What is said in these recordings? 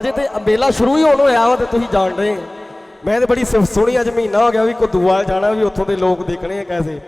ਜੇ ਤੇ ਮੇਲਾ ਸ਼ੁਰੂ ਹੀ ਹੋਣ ਹੋਇਆ ਵਾ ਤੇ ਤੁਸੀਂ ਜਾਣ ਰਹੇ ਮੈਂ ਤੇ ਬੜੀ ਸਿਫਤ ਅੱਜ ਮਹੀਨਾ ਹੋ ਗਿਆ ਵੀ ਕਦੂਵਾਲ ਜਾਣਾ ਵੀ ਉੱਥੋਂ ਦੇ ਲੋਕ ਦੇਖਣੇ ਆ ਕੈਸੇ।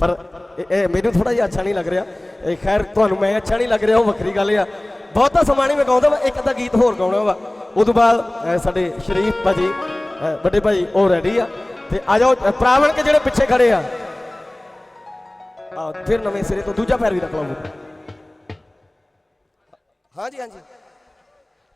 ਪਰ ਇਹ- ਮੈਨੂੰ ਥੋੜਾ ਜਿਹਾ ਅੱਛਾ ਨਹੀਂ ਲੱਗ ਰਿਹਾ। ਇਹ ਖੈਰ ਤੁਹਾਨੂੰ ਮੈਂ ਅੱਛਾ ਨਹੀਂ ਲੱਗ ਰਿਹਾ ਉਹ ਵੱਖਰੀ ਗੱਲ ਆ। ਬਹੁਤਾ ਸਮਾਂ ਨਹੀਂ ਮੈਂ ਗਾਉਂਦਾ ਵਾ ਇੱਕ ਅੱਧਾ ਗੀਤ ਹੋਰ ਗਾਉਣਾ ਵਾ। ਉਦੋਂ ਬਾਅਦ ਸਾਡੇ ਸ਼ਰੀਫ ਭਾਜੀ ਵੱਡੇ ਭਾਈ ਉਹ ਰੈਡੀ ਆ। ਤੇ ਆ ਜਾਓ ਅਹ, ਪ੍ਰਾਵਣ ਕੇ ਜਿਹੜੇ ਪਿੱਛੇ ਖੜੇ ਆ। ਆ ਫਿਰ ਨਵੇਂ ਸਿਰੇ ਤੋਂ ਦੂਜਾ ਪੈਰ ਵੀ ਰੱਖ ਲਵਾਂਗੇ ਹਾਂਜੀ ਹਾਂਜੀ।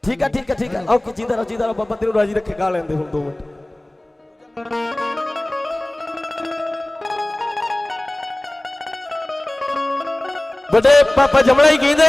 ਠੀਕ ਆ ਠੀਕ ਆ ਠੀਕ ਆ। ਓਕੇ ਜਿੰਦਾ ਰਹੋ ਜਿੰਦਾ ਰਹੋ, ਬਾਬਾ ਤੈਨੂੰ ਰਾਜੀ ਰੱਖੇ ਗਾ ਲੈਂਦੇ ਹੁਣ 2 ਮਿੰਟ। ਵੱਡੇ ਪਾਪਾ ਜਮਲਾ ਹੀ ਕਹਿੰਦੇ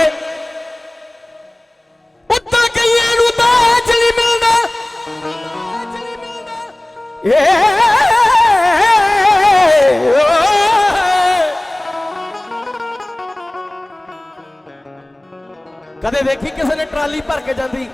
ਵੇਖੀ ਕਿਸੇ ਨੇ ਟਰਾਲੀ ਭਰ ਕੇ ਜਾਂਦੀ।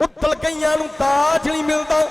ਉੱਤਲ ਗਈਆਂ ਨੂੰ ਤਾਜ ਨਹੀਂ ਮਿਲਦਾ।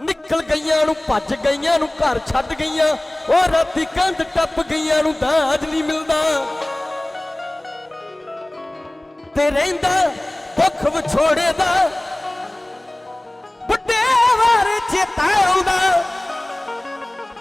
ਨਿਕਲ ਗਈਆਂ ਨੂੰ ਭੱਜ ਗਈਆਂ ਨੂੰ ਘਰ ਛੱਡ ਗਈਆਂ। ਉਹ ਰਾਤੀ ਕੰਧ ਟੱਪ ਗਈਆਂ ਨੂੰ ਦਾਜ ਨਹੀਂ ਮਿਲਦਾ। ਤੇ ਰਹਿੰਦਾ ਭੁੱਖ ਵਿਛੋੜੇ ਦਾ। ਬੁੱਢੇ ਵਾਰ ਚੇਤਾ ਆਉਂਦਾ।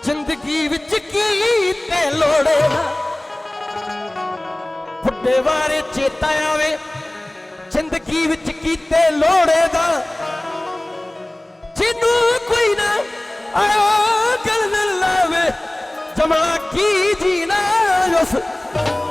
ਜ਼ਿੰਦਗੀ ਵਿੱਚ ਕੀ ਤੇ ਲੋੜੇ ਦਾ। ਬੁੱਢੇ ਬਾਰੇ ਚੇਤਾ ਆਵੇ, ਜ਼ਿੰਦਗੀ ਵਿੱਚ ਕੀਤੇ ਲੋੜੇ ਦਾ। ਜਿਹਨੂੰ ਕੋਈ ਨਾ ਆਇਆ ਗੱਲ ਨਾ ਲਾਵੇ ਜਮਲਾ ਕੀ ਜੀਣਾ ਉਸ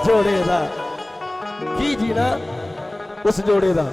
ਜੋੜੇ ਦਾ? ਕੀ ਜੀਣਾ ਉਸ ਜੋੜੇ ਦਾ?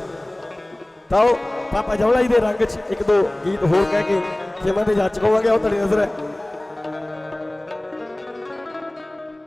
ਤਾਂ ਉਹ ਪਾਪਾ ਜਮਲਾ ਜੀ ਦੇ ਰੰਗ 'ਚ ਇੱਕ ਦੋ ਗੀਤ ਹੋਰ ਕਹਿ ਕੇ ਜਿਵੇਂ ਦੇ ਜੱਜ ਕਵਾਂਗੇ ਉਹ ਤੁਹਾਡੀ ਨਜ਼ਰ ਹੈ।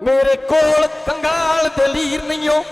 ਮੇਰੇ ਕੋਲ ਕੰਗਾਲ ਦਲੀਰ ਨਹੀਂਓ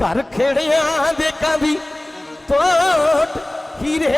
ਘਰ ਖੇੜਿਆਂ ਦੇ ਕਾਂਦੀ ਤੋਟ ਹੀਰੇ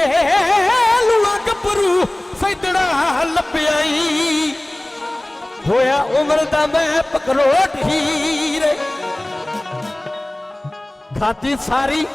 ਲੂਆ ਗੱਭਰੂ ਸੈਦੜਾ ਲੱਭਿਆਈ ਹੋਇਆ ਉਮਰ ਦਾ ਮੈਂ ਪਕਰੋਟ ਹੀਰੇ। ਖਾਦੀ ਸਾਰੀ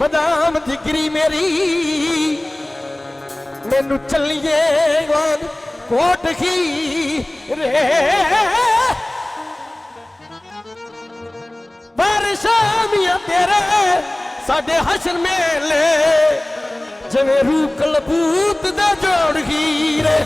ਬਦਾਮ ਜਿਗਰੀ ਮੇਰੀ। ਮੈਨੂੰ ਚੱਲੀਏ ਗਵਾਨ ਕੋਟ ਹੀ ਰੇ। ਬਾਰਿਸ਼ਾਂ ਤੇਰੇ ਸਾਡੇ ਹਸ਼ਰ ਮੇਲੇ, ਜਿਵੇਂ ਰੂਹ ਕਲਬੂਤ ਦਾ ਜੋੜ ਹੀਰੇ।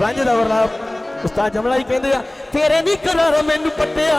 ਰੰਜ ਦਾ ਵਰਲਾਪ ਉਸਤਾਦ ਜਮਲਾ ਹੀ ਕਹਿੰਦੇ ਆ, ਤੇਰੇ ਨਹੀਂ ਕਰਾਰ ਮੈਨੂੰ ਪੱਟਿਆ।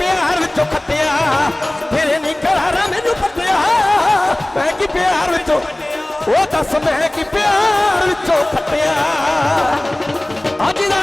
ਪਿਆਰ ਵਿੱਚੋਂ ਖੱਟਿਆ, ਤੇਰੇ ਨੀ ਕਰਾਰਾ ਮੈਨੂੰ ਪੱਟਿਆ। ਮੈਂ ਕਿ ਪਿਆਰ ਵਿੱਚੋਂ, ਉਹ ਦੱਸ ਮੈਂ ਕਿ ਪਿਆਰ ਵਿੱਚੋਂ ਖੱਟਿਆ। ਅੱਜ ਦਾ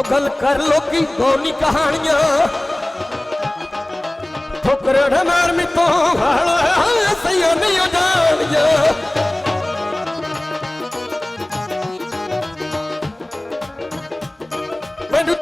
ਉਹ ਗੱਲ ਕਰ ਲੋਕੀ ਦੋਨੀ ਕਹਾਣੀਆਂ। ਠੋਕਰ ਮਾਰ ਮੀ ਤੋਂ ਹਾਲ ਸਈਓ ਨਹੀਂ ਜਾਣੀਆਂ। ਮੈਨੂੰ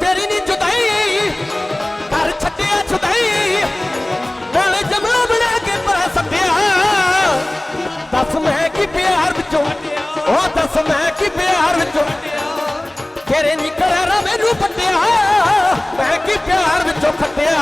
ਮੈਨੂੰ ਮੈਂ ਕੀ ਪਿਆਰ ਵਿੱਚੋਂ ਖੱਟਿਆ।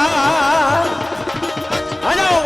ਆ ਜਾਓ।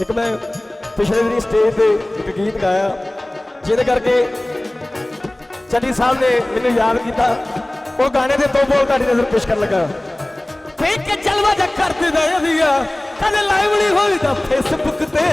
ਇੱਕ ਮੈਂ ਪਿਛਲੇ ਦਿਨੀ ਸਟੇਜ ਤੇ ਇੱਕ ਗੀਤ ਗਾਇਆ, ਜਿਹਦੇ ਕਰਕੇ ਚੱਡੀ ਸਾਹਿਬ ਨੇ ਮੈਨੂੰ ਯਾਦ ਕੀਤਾ। ਉਹ ਗਾਣੇ ਦੇ ਦੋ ਬੋਲ ਤੁਹਾਡੀ ਨਜ਼ਰ ਪੇਸ਼ ਕਰਨ ਲੱਗਾ। ਫੇਕ ਕੇ ਜਲਵਾ ਜਾ ਕਰ ਦਿੰਦਾ ਇਹਦੀਆ ਕਦੇ ਲਾਈਵ ਨਹੀਂ ਹੋਈ ਤਾਂ ਫੇਸਬੁੱਕ ਤੇ।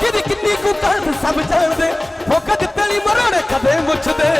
ਕਿਹਦੀ ਕਿੰਨੀ ਕੁ ਕਾਂਡ ਸਭ ਜਾਣਦੇ? ਫੋਕਾ ਦਿੱਤੇ ਨਹੀਂ ਮਰੋੜੇ ਕਦੇ ਮੁੱਛਦੇ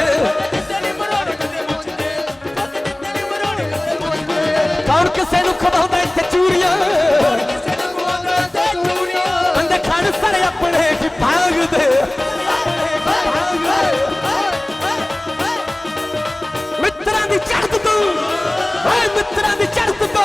ਮਿੱਤਰਾਂ ਦੀ ਚੜ੍ਹਤ ਤੋਂ।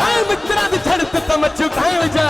ਹਾਏ ਮਿੱਤਰਾਂ ਦੀ ਚੜ੍ਹਤ ਤੋਂ ਮੱਛੂ ਖਾਣ ਜਾ।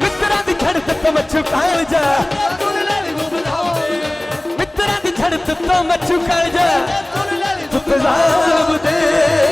ਮਿੱਤਰਾਂ ਦੀ ਚੜ੍ਹਤ ਤੋਂ ਮੱਛੂ ਖਾਣ ਜਾ। ਮਿੱਤਰਾਂ ਦੀ ਚੜ੍ਹਤ ਤੋਂ ਮੱਛੂ ਖਾਣ ਜਾ। ਤੂੰ ਜ਼ਾਲਮ ਦੇ।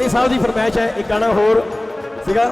ਚੰਨੀ ਸਾਹਿਬ ਦੀ ਫਰਮਾਇਸ਼ ਹੈ ਇੱਕ ਗਾਣਾ ਹੋਰ ਸੀਗਾ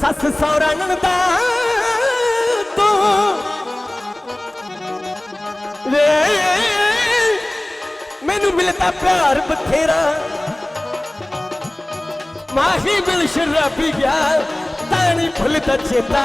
ਸੱਸ ਸੌਰਾ ਨੰਦਾ ਤੋਂ ਵੇ ਮੈਨੂੰ ਮਿਲਦਾ ਪਿਆਰ ਬਥੇਰਾ। ਮਾਹੀ ਮਿਲ ਸ਼ਰਾਬੀ ਗਿਆ ਤਾਂ ਨਹੀਂ ਭੁੱਲਦਾ ਚੇਤਾ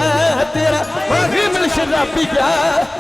ਤੇਰਾ। ਮਾਹੀ ਮਿਲ ਸ਼ਰਾਬੀ ਗਿਆ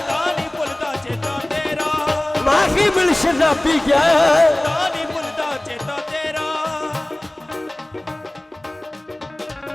ਤਾਨੀ ਭੁੱਲਦਾ ਚੇਤਾ ਤੇਰਾ। ਮਾਹੀ ਮਿਲ ਸ਼ਰਾਬੀ ਗਿਆ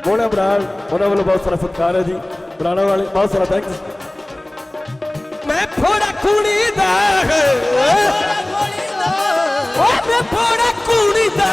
ਮੋਨਾ ਬਰਾੜ ਉਹਨਾਂ ਵੱਲੋਂ ਬਹੁਤ ਸਾਰਾ ਸਤਿਕਾਰ ਹੈ ਜੀ। ਬਰਾੜਾ ਵਾਲੇ ਬਹੁਤ ਸਾਰਾ ਥੈਂਕਸ ਮੈਂ ਫੋੜਾ ਕੁੜੀ ਦਾ ਓ ਮੈਂ ਫੋੜਾ ਕੁੜੀ ਦਾ।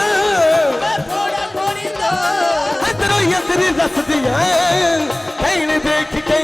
ਅੰਦਰੋਂ ਹੀ ਅੰਦਰੀ ਦੱਸਦੀਆਂ ਕਹਿਣ ਦੇਖ ਕੇ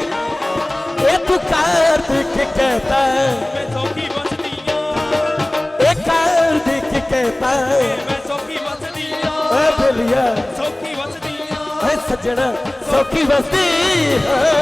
ਇਹ ਤੂੰ ਕਾਰ ਦੇਖ ਕੇ ਕਹਤਾ ਮੈਂ ਸੌਖੀ ਵਸਦੀਆਂ ਇਹ ਕਾਰ ਦੇਖ ਕੇ ਕਹਤਾ ਮੈਂ ਸੌਖੀ ਵਸਦੀਆਂ ਓ ਬੇਲੀਆ। ਸੌਖੀ ਵਸਦੀਆਂ ਏ ਸੱਜਣਾ ਸੌਖੀ ਵਸਦੀ ਹਾਂ।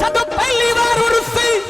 ਜਦੋਂ ਪਹਿਲੀ ਵਾਰ ਉਰਸੀ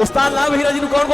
ਉਸਤਾਦ ਲਾਭ ਹੀਰਾ ਜੀ ਨੂੰ ਕੌਣ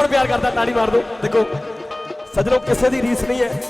ਸਜਣੋ, ਕਿਸੇ ਦੀ ਰੀਸ ਨਹੀਂ ਹੈ।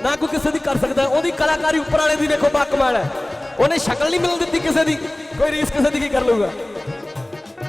ਨਾ ਕੋਈ ਕਿਸੇ ਦੀ ਕਰ ਸਕਦਾ। ਉਹਦੀ ਕਲਾਕਾਰੀ ਉੱਪਰ ਵਾਲੇ ਦੀ ਦੇਖੋ ਬਾ ਕਮਾਲ ਹੈ। ਉਹਨੇ ਸ਼ਕਲ ਨਹੀਂ ਮਿਲਣ ਦਿੱਤੀ ਕਿਸੇ ਦੀ। ਕੋਈ ਰੀਸ ਕਿਸੇ ਦੀ ਕੀ ਕਰ ਲਊਗਾ?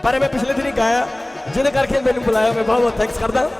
ਪਰ ਮੈਂ ਪਿਛਲੇ ਦਿਨੀ ਗਾਇਆ। ਜਿਹਦੇ ਕਰਕੇ ਮੈਨੂੰ ਬੁਲਾਇਆ। ਮੈਂ ਬਹੁਤ ਬਹੁਤ ਥੈਂਕਸ ਕਰਦਾ।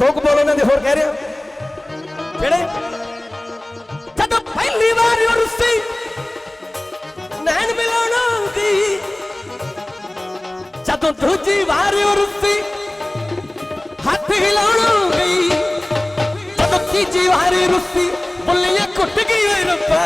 ਦੋ ਬੋਲ ਉਹਨਾਂ ਦੇ ਹੋਰ ਕਹਿ ਰਿਹਾ। ਕਿਹੜੇ? ਜਦੋਂ ਪਹਿਲੀ ਵਾਰ ਉਰਸੀ ਨੈਣ ਮਿਲਾਉਣਾ ਦੀ ਜਦੋਂ ਦੂਜੀ ਵਾਰ ਉਰਸੀ ਹੱਥ ਹਿਲਾਉਣ ਗਈ। ਜਦੋਂ ਤੀਜੀ ਵਾਰੀ ਰੁੱਸੀ, ਬੁੱਲੀਆਂ ਘੁੱਟ ਗਈ ਓਏ ਰੱਬਾ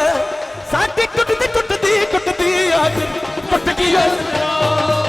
ਸਾਡੀ ਟੁੱਟਦੀ ਟੁੱਟਦੀ ਟੁੱਟਦੀ ਆਖਰ ਟੁੱਟ ਗਈ ਓਏ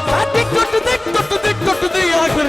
ਸਾਡੀ ਟੁੱਟਦੀ ਟੁੱਟਦੀ ਟੁੱਟਦੀ ਆਖਰ।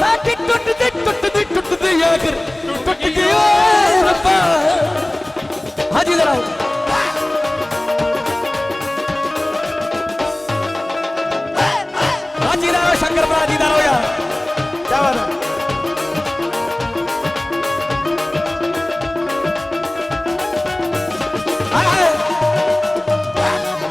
ਸਾਡੀ ਟੁੱਟਦੀ ਟੁੱਟਦੀ ਟੁੱਟਦੀ ਆਖਰ ਟੁੱਟ ਗਈ ਓਏ ਰੱਬਾ ਹਾਜੀ ਜ਼ਰਾ।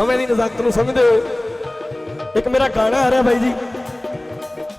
ਸਮੇਂ ਦੀ ਨਜ਼ਾਕਤ ਨੂੰ ਸਮਝਦੇ ਹੋਏ ਇੱਕ ਮੇਰਾ ਗਾਣਾ ਆ ਰਿਹਾ ਬਾਈ ਜੀ।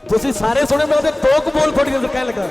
ਤੁਸੀਂ ਸਾਰੇ ਸੁਣੇ, ਮੈਂ ਉਹਦੇ ਦੋ ਕੁ ਬੋਲ ਥੋੜੀ ਜਿਹੀ ਕਹਿਣ ਲੱਗਾ।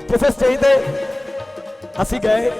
ਕਿਸੇ ਸਟੇਜ ਤੇ ਅਸੀਂ ਗਏ।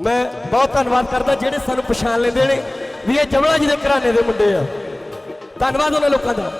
ਮੈਂ ਬਹੁਤ ਧੰਨਵਾਦ ਕਰਦਾ ਜਿਹੜੇ ਸਾਨੂੰ ਪਛਾਣ ਲੈਂਦੇ ਨੇ ਵੀ ਇਹ ਜਮਲਾ ਜੀ ਦੇ ਘਰਾਣੇ ਦੇ ਮੁੰਡੇ ਆ। ਧੰਨਵਾਦ ਉਹਨਾਂ ਲੋਕਾਂ ਦਾ।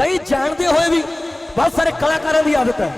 ਕਈ ਜਾਣਦੇ ਹੋਏ ਵੀ ਬਹੁਤ ਸਾਰੇ ਕਲਾਕਾਰਾਂ ਦੀ ਆਦਤ ਹੈ।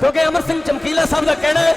ਕਿਉਂਕਿ ਅਮਰ ਸਿੰਘ ਚਮਕੀਲਾ ਸਾਹਿਬ ਦਾ ਕਹਿਣਾ ਹੈ,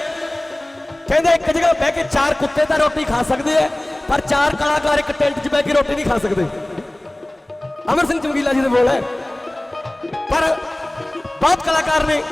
ਕਹਿੰਦੇ ਇੱਕ ਜਗ੍ਹਾ ਬਹਿ ਕੇ ਚਾਰ ਕੁੱਤੇ ਤਾਂ ਰੋਟੀ ਖਾ ਸਕਦੇ ਆ। ਪਰ ਚਾਰ ਕਲਾਕਾਰ ਇੱਕ ਟੈਂਟ 'ਚ ਬਹਿ ਕੇ ਰੋਟੀ ਨਹੀਂ ਖਾ ਸਕਦੇ। ਅਮਰ ਸਿੰਘ ਚਮਕੀਲਾ ਜੀ ਦੇ ਬੋਲ ਹੈ। ਪਰ ਬਹੁਤ ਕਲਾਕਾਰ ਨੇ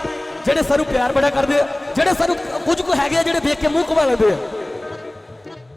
ਜਿਹੜੇ ਸਾਨੂੰ ਪਿਆਰ ਬੜਾ ਕਰਦੇ ਆ, ਜਿਹੜੇ ਸਾਨੂੰ ਕੁਝ ਕੁ ਹੈਗੇ ਆ ਜਿਹੜੇ ਦੇਖ ਕੇ ਮੂੰਹ ਘੁਮਾ ਲੈਂਦੇ ਆ।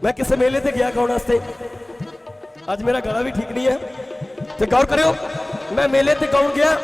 ਮੈਂ ਕਿਸੇ ਮੇਲੇ ਤੇ ਗਿਆ ਗਾਉਣ ਵਾਸਤੇ। ਅੱਜ ਮੇਰਾ ਗਲਾ ਵੀ ਠੀਕ ਨਹੀਂ ਹੈ। ਤੇ ਗੌਰ ਕਰਿਓ, ਮੈਂ ਮੇਲੇ ਤੇ ਗਾਉਣ ਗਿਆ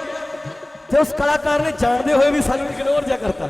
ਤੇ ਉਸ ਕਲਾਕਾਰ ਨੇ ਜਾਣਦੇ ਹੋਏ ਵੀ ਸਾਨੂੰ ਇਗਨੋਰ ਜਿਹਾ ਕਰਤਾ।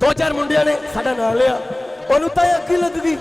ਦੋ ਚਾਰ ਮੁੰਡਿਆਂ ਨੇ ਸਾਡਾ ਨਾਮ ਲਿਆ। ਉਹਨੂੰ ਤਾਂ ਅੱਗ ਲੱਗ ਗਈ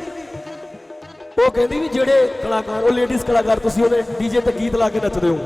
ਉਹ ਕਹਿੰਦੀ ਵੀ ਜਿਹੜੇ ਕਲਾਕਾਰ, ਉਹ ਲੇਡੀਜ਼ ਕਲਾਕਾਰ ਤੁਸੀਂ ਉਹਦੇ ਡੀਜੇ ਤੇ ਗੀਤ ਲਾ ਕੇ ਨੱਚਦੇ ਹੋ।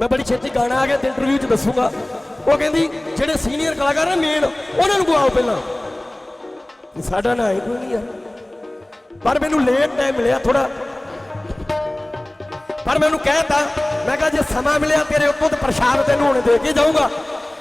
ਮੈਂ ਬੜੀ ਛੇਤੀ ਗਾਣਾ ਆ ਗਿਆ ਤੇ ਇੰਟਰਵਿਊ 'ਚ ਦੱਸੂਗਾ। ਉਹ ਕਹਿੰਦੀ ਜਿਹੜੇ ਸੀਨੀਅਰ ਕਲਾਕਾਰ ਨੇ ਮੇਨ ਉਹਨਾਂ ਨੂੰ ਗਵਾਓ ਪਹਿਲਾਂ। ਸਾਡਾ ਨਾ ਹੀ ਕੋਈ ਨਹੀਂ ਯਾਰ ਪਰ ਮੈਨੂੰ ਲੇਟ ਟਾਈਮ ਮਿਲਿਆ ਥੋੜਾ ਪਰ ਮੈਨੂੰ ਕਹਿਤਾ, ਮੈਂ ਕਿਹਾ ਜੇ ਸਮਾਂ ਮਿਲਿਆ ਤੇਰੇ ਉੱਤੋਂ ਤੇ ਪ੍ਰਸ਼ਾਦ ਤੈਨੂੰ ਹੁਣ ਦੇ ਕੇ ਜਾਊਂਗਾ।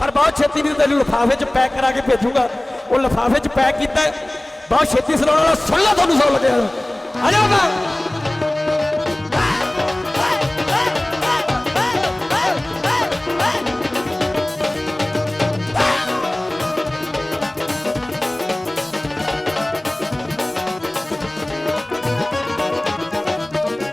ਪਰ ਬਹੁਤ ਛੇਤੀ ਵੀ ਤੈਨੂੰ ਲਿਫਾਫੇ 'ਚ ਪੈਕ ਕਰਾ ਕੇ ਭੇਜੂਗਾ। ਉਹ ਲਿਫਾਫੇ 'ਚ ਪੈਕ ਕੀਤਾ। ਬਹੁਤ ਛੇਤੀ ਸੁਣਾਉਣ ਵਾਲਾ ਸੁਣ ਲਾ ਤੁਹਾਨੂੰ ਸੌ ਲੱਗਿਆ। ਆ ਜਾਓ ਮੈਂ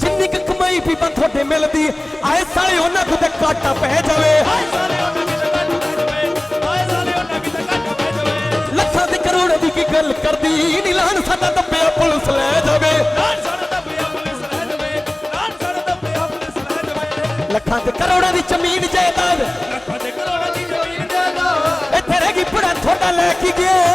ਜਿੰਨੀ ਕੁ ਕਮਾਈ ਵੀ ਬੰ ਤੁਹਾਡੇ ਮਿਲਦੀ, ਆਏ ਸਾਲੇ ਉਹਨਾਂ ਕੋ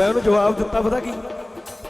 ਮੈਂ ਉਹਨੂੰ ਜਵਾਬ ਦਿੱਤਾ, ਪਤਾ ਕੀ?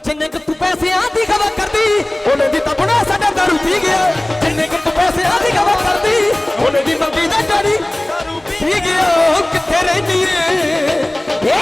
ਜਿੰਨੇ ਕਿ ਤੂੰ ਪੈਸਿਆਂ ਦੀ ਖਵਾ ਕਰਦੀ, ਉਹਨੇ ਦੀ ਤਾਂ ਬੁੜਾ ਸਾਡਾ ਦਾਰੂ ਪੀ ਗਿਆ। ਜਿੰਨੇ ਕਿ ਤੂੰ ਪੈਸਿਆਂ ਦੀ ਖਵਾ ਕਰਦੀ, ਉਹਨੇ ਦੀ ਮੰਗੀ ਦਾ ਡਾੜੀ ਦਾਰੂ ਪੀ ਗਿਆ। ਕਿੱਥੇ ਰਹਿੰਦੀ ਏ?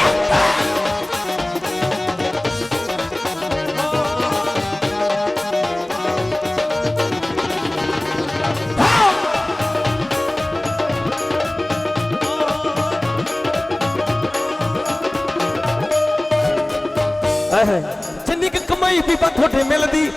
ਮਿਲਦੀ